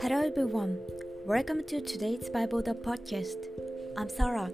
Hello everyone, welcome to today's Bible the podcast. I'm Sarah.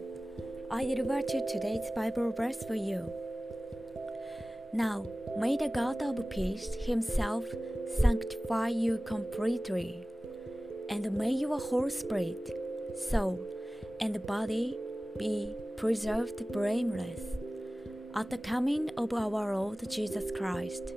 I deliver to today's Bible verse for you. Now, may the God of peace himself sanctify you completely, and may your whole spirit, soul, and body be preserved blameless at the coming of our Lord Jesus Christ.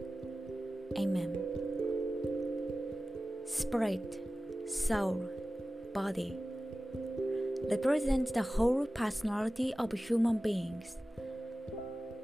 Amen. Spirit, soul, body represent the whole personality of human beings.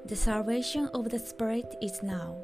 The salvation of the spirit is now.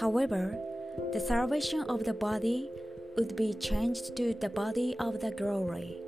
However, the salvation of the body would be changed to the body of the glory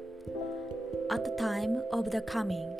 at the time of the coming.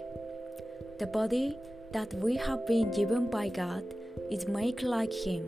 The body that we have been given by God is made like Him.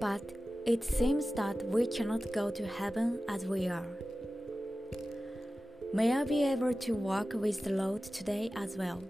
But it seems that we cannot go to heaven as we are. May I be able to walk with the Lord today as well.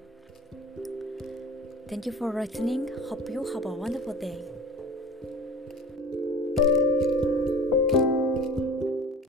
Thank you for listening. Hope you have a wonderful day.